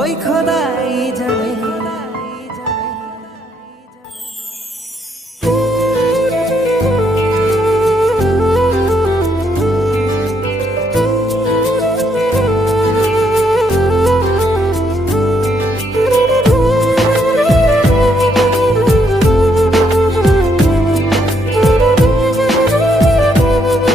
ওই খোদাই জানে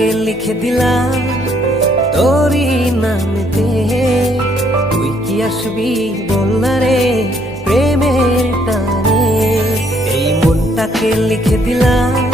মনটাকে লিখে দিলাম, তোরই নামতে তুই কি আসবি বল না রে প্রেমের টানে? এই মনটাকে লিখে দিলাম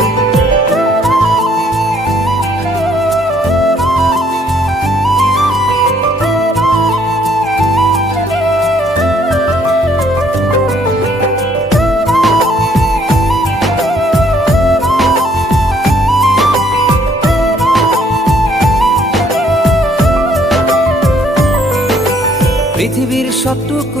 পৃথিবীর সবটুকু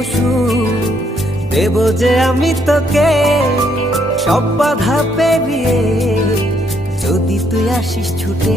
দেব যে আমি তোকে। সব বাধা পেরিয়ে যদি তুই আসিস ছুটে,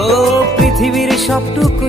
ও পৃথিবীর সবটুকু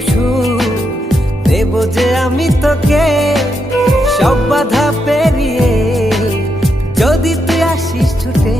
দেব যে আমি তোকে। সব বাধা পেরিয়ে যদি তুই আসিস ছুটে,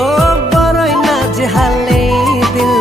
ও বড়ই না যে হালে দিল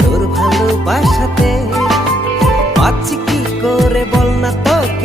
তোর ভালোবাসাতে। পাচ্ছি